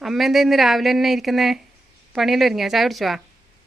അമ്മ എന്താ ഇന്ന് രാവിലെ തന്നെ ഇരിക്കുന്നേ? പണിയെല്ലാം ഒരുങ്ങിയാ? ചായ കുടിച്ചുവാ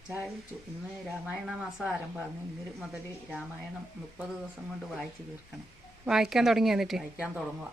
ചായ കുടിച്ചു. ഇന്ന് രാമായണ മാസം ആരംഭമാണ്. ഇന്ന് മുതൽ രാമായണം മുപ്പത് ദിവസം കൊണ്ട് വായിച്ചു തീർക്കണം. വായിക്കാൻ തുടങ്ങി എന്നിട്ട്? വായിക്കാൻ തുടങ്ങുക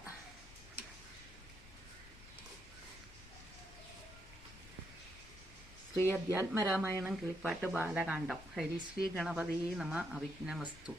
ശ്രീ അധ്യാത്മരാമായണം കിളിപ്പാട്ട് ബാലകാന്ഡം. ഹരിശ്രീ ഗണപതി നമ അവിഘ്നമസ്തു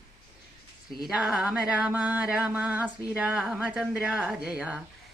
ശ്രീരാമ രാമ രാമ ശ്രീരാമചന്ദ്ര ജയ.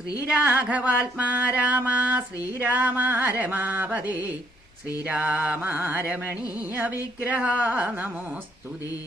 ശ്രീരാഘവാത്മാ രാമ ശ്രീരാമ രമാപദേ ശ്രീരാമ രമണീയ വിഗ്രഹ നമോസ്തുതി.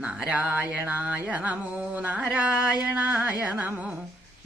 നാരായണായ നമോ നാരായണായ നമോ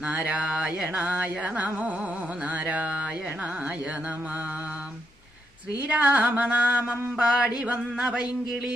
നാരായണായ നമോ നാരായണായ നമാം. ശ്രീരാമനാമം പാടി വന്ന പൈങ്കിളി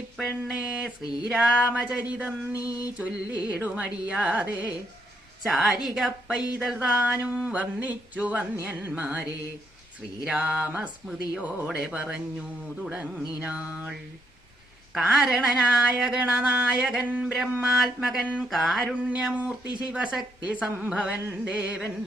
ശ്രീരാമചരിതം നീ ചൊല്ലിടുമടിയാതെ. ചാരിക പൈതൽ താനും വന്നിച്ചു വന്യന്മാരെ. ശ്രീരാമസ്മൃതിയോടെ പറഞ്ഞു തുടങ്ങിനാൾ. കാരണനായ ഗണനായകൻ ബ്രഹ്മാത്മകൻ കാരുണ്യമൂർത്തി ശിവശക്തി സംഭവൻ ദേവൻ.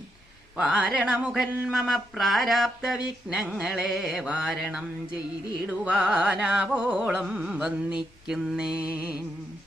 വാരണമുഖൻ മമ പ്രാരാപ്ത വിഘ്നങ്ങളെ വാരണം ചെയ്തിടുവാനാവോളം വന്നിക്കുന്നേൻ.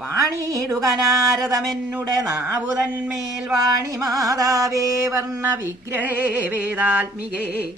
വാണിയിടുകനാരതമെന്നുടെ നാവുതന്മേൽ വാണി മാതാവേ വർണ വിഗ്രഹേ വേദാത്മികേ.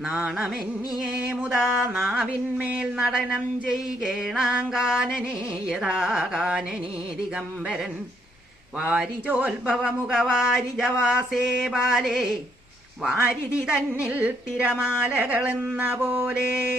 നാണമെന്നിയേ മുതാ നാവിന്മേൽ നടനം ചെയ്യേണാങ്കാനനേ യഥാകാനനേ ദിഗംബരൻ. വാരിജോത്ഭവമുഖ വാരിജവാസേ ബാലേ വാരിതി തന്നിൽ തിരമാലകളെന്ന പോലെ.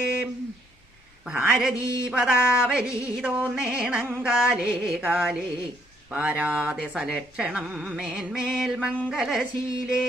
ഭാരതീ പദാവലി തോന്നേണം കാലേ കാലേ. പാരാതെ സലക്ഷണം മേന്മേൽ മംഗലശീലേ.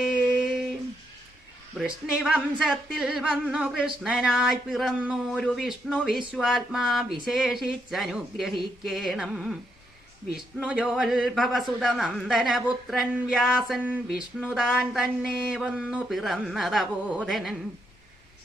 വൃഷ്ണിവംശത്തിൽ വന്നു കൃഷ്ണനായി പിറന്നൂരു വിഷ്ണു വിശ്വാത്മാ വിശേഷിച്ചനുഗ്രഹിക്കേണം. വിഷ്ണുജോത്ഭവസുത നന്ദനപുത്രൻ വ്യാസൻ വിഷ്ണുതാൻ തന്നെ വന്നു പിറന്നതബോധനൻ.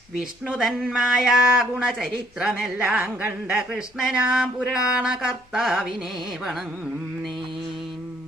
വിഷ്ണുതന്മായ ഗുണചരിത്രമെല്ലാം കണ്ട കൃഷ്ണനാം പുരാണ കർത്താവിനെ വണങ്ങുന്നേൻ.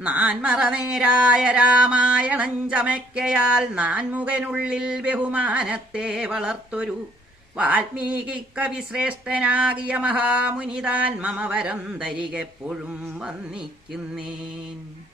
നാൻമറനേരായ രാമായണം ചമയ്ക്കയാൽ നാൻമുഖനുള്ളിൽ ബഹുമാനത്തെ വളർത്തൊരു വാൽമീകി കവിശ്രേഷ്ഠനാകിയ മഹാമുനിതാൻ മമവരം തരികെപ്പോഴും വന്നിക്കുന്നേൻ.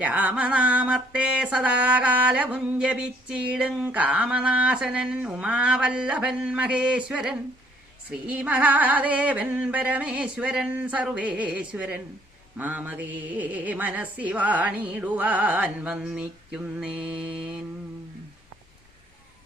രാമനാമത്തെ സദാകാലവും ജപിച്ചിടും കാമനാശനൻ ഉമാവല്ലഭൻ മഹേശ്വരൻ ശ്രീമഹാദേവൻ പരമേശ്വരൻ സർവേശ്വരൻ. മാമകേ മനസ്സി വാണിടുവാൻ വന്നിക്കുന്നേൻ.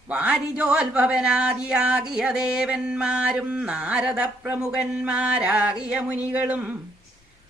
വാരിജോത്ഭവനാദിയാകിയ ദേവന്മാരും നാരദ പ്രമുഖന്മാരാകിയ മുനികളും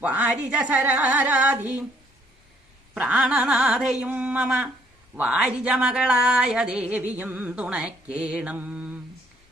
വാരിജശരാരാധി പ്രാണനാഥയും മമ. വാരിജമകളായ ദേവിയും തുണയ്ക്കേണം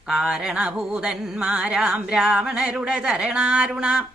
കാരണഭൂതന്മാരാം ബ്രാഹ്മണരുടെ ചരണാരുണ.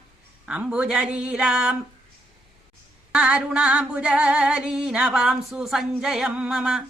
അംബുജലീലാം അരുണാംബുജലീനപാംസു സഞ്ജയം മമ.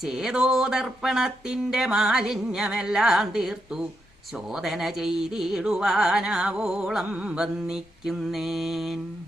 ചേതോദർപ്പണത്തിന്റെ മാലിന്യമെല്ലാം തീർത്തു. ശോധന ചെയ്തിടുവാനാവോളം വന്നിക്കുന്നേൻ.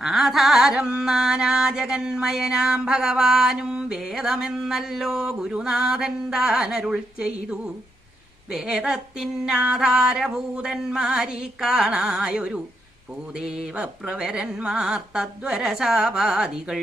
ആധാരം നാനാജഗന്മയനാം ഭഗവാനും വേദമെന്നല്ലോ ഗുരുനാഥൻ ദാനരുൾ ചെയ്തു. വേദത്തിനാധാരഭൂതന്മാരി കാണായൊരു ഭൂദേവപ്രവരന്മാർ തദ്വരശാപാദികൾ.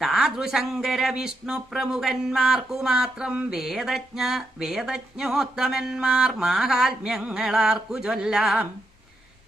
താതൃശങ്കര വിഷ്ണു പ്രമുഖന്മാർക്കു മാത്രം വേദജ്ഞ വേദജ്ഞോത്തമന്മാർ മാഹാത്മ്യങ്ങളാർക്കു ചൊല്ലാം.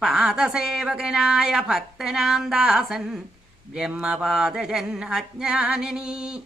പാദസേവകനായ ഭക്തനാന്ദാസൻ ബ്രഹ്മപാദജൻ അജ്ഞാനിനി.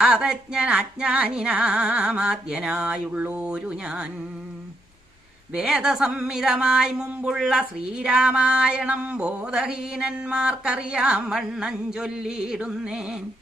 അതജ്ഞൻ അജ്ഞാനിനാമാദ്യനായുള്ളൂരു ഞാൻ. വേദസംഹിതമായി മുമ്പുള്ള ശ്രീരാമായണം ബോധഹീനന്മാർക്കറിയാം വണ്ണം ചൊല്ലിയിടുന്നേൻ.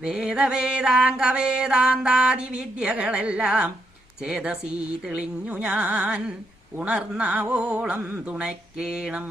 വേദവേദാംഗ വേദാന്താദി വിദ്യകളെല്ലാം ചേതസീ തെളിഞ്ഞു ഞാൻ. ഉണർന്നാവോളം തുണയ്ക്കേണം.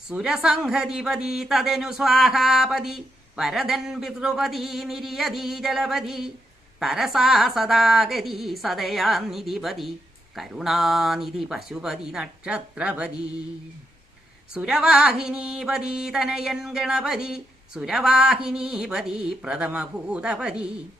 സുരസംഹതിപതി തതനു സ്വാഹാപതി വരദൻ പിതൃപതി നിര്യതി ജലപതി തരസാ സദാഗതി സദയാനിധിപതി കരുണാനിധി പശുപതി നക്ഷത്രപതി. സുരവാഹിനീപതി തനയൻ ഗണപതി സുരവാഹിനീപതി പ്രഥമഭൂതപതി.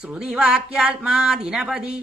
ശ്രുതിവാക്യാത്മാദിനപതി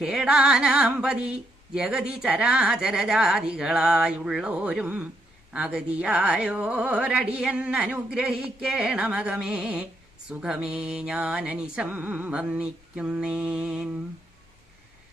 ഖേടാനാമ്പതി ജഗതി ചരാചരജാതികളായുള്ളോരും അഗതിയായോരടിയൻ അനുഗ്രഹിക്കേണമകമേ സുഖമേ ഞാനനിശം വന്നിക്കുന്നേൻ.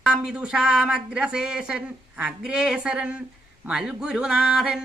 വിദുഷാമഗ്രശേഷൻ അഗ്രേസരൻ മൽഗുരുനാഥൻ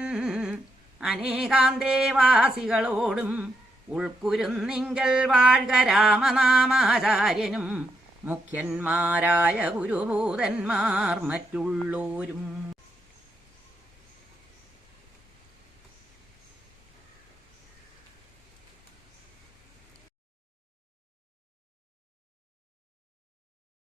അനേകാന്തേവാസികളോടും ഉൾക്കുരുന്നിങ്കൽ വാഴ്ക രാമനാമാചാര്യനും മുഖ്യന്മാരായ ഗുരുഭൂതന്മാർ മറ്റുള്ളോരും